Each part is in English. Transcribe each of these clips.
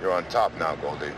You're on top now, Goldie.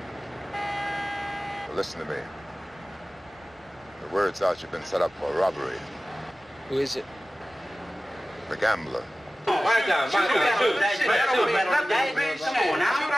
But listen to me. The word's out you've been set up for a robbery. Who is it? The gambler. My down, my down, shoot. Come on now.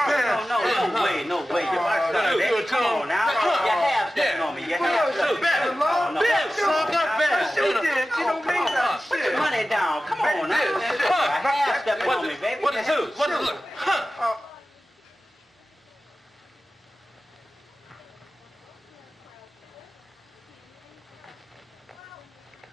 No, no, no way, no way. You are Shoot, Come on now. You have stepping on me. You have stepping on me. Put your money. Come on now. You have stepping on me, baby. What the two? What the look? Huh?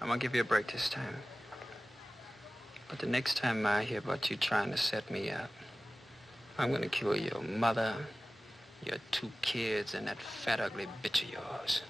I'm gonna give you a break this time. But the next time I hear about you trying to set me up, I'm gonna kill your mother, your two kids, and that fat, ugly bitch of yours.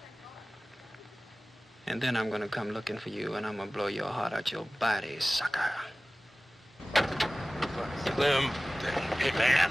And then I'm gonna come looking for you and I'm gonna blow your heart out your body, sucker. Slim. Hey, man.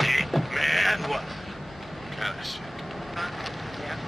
Hey, man. What kind of shit? Huh? Yeah.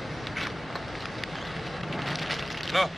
No.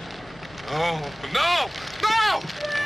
No. No! No!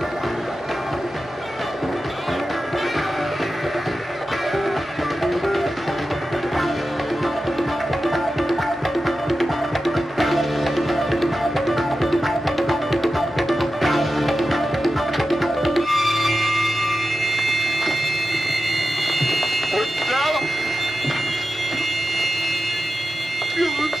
pelo